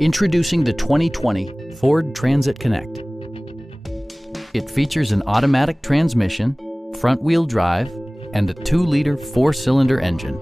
Introducing the 2020 Ford Transit Connect. It features an automatic transmission, front-wheel drive, and a 2-liter four-cylinder engine.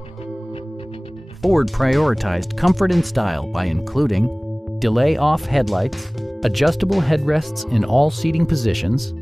Ford prioritized comfort and style by including delay-off headlights, adjustable headrests in all seating positions,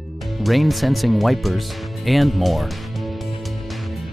rain-sensing wipers, and more.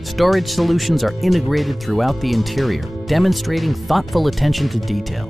Storage solutions are integrated throughout the interior, demonstrating thoughtful attention to detail.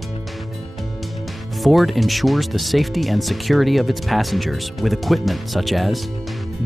Ford ensures the safety and security of its passengers with equipment such as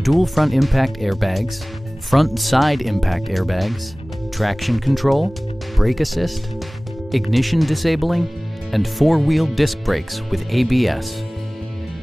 dual front impact airbags, front side impact airbags, traction control, brake assist, ignition disabling, and four-wheel disc brakes with ABS.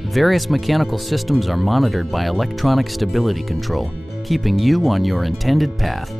Various mechanical systems are monitored by electronic stability control, keeping you on your intended path.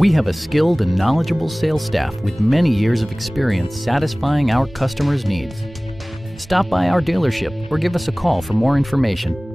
We have a skilled and knowledgeable sales staff with many years of experience satisfying our customers' needs. Stop by our dealership or give us a call for more information.